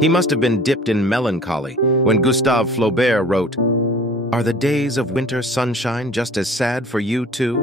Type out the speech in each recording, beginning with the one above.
He must have been dipped in melancholy when Gustave Flaubert wrote, Are the days of winter sunshine just as sad for you too?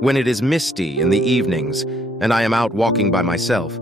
When it is misty in the evenings and I am out walking by myself,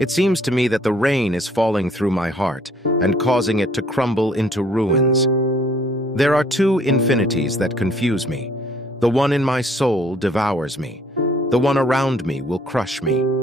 it seems to me that the rain is falling through my heart and causing it to crumble into ruins. There are two infinities that confuse me. The one in my soul devours me. The one around me will crush me.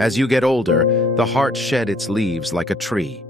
As you get older, the heart shed its leaves like a tree.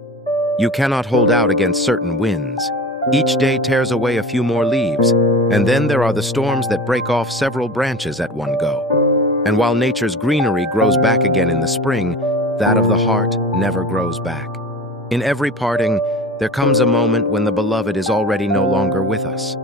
You cannot hold out against certain winds. Each day tears away a few more leaves, and then there are the storms that break off several branches at one go. And while nature's greenery grows back again in the spring, that of the heart never grows back. In every parting, there comes a moment when the beloved is already no longer with us.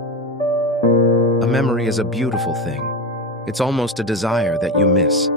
A memory is a beautiful thing. It's almost a desire that you miss.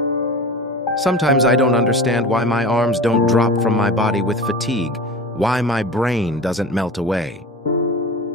Sometimes I don't understand why my arms don't drop from my body with fatigue, why my brain doesn't melt away.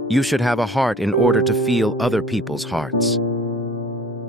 You should have a heart in order to feel other people's hearts.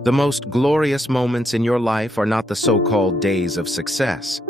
The most glorious moments in your life are not the so-called days of success,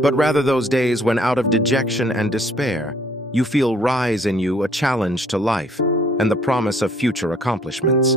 but rather those days when out of dejection and despair, you feel rise in you a challenge to life and the promise of future accomplishments.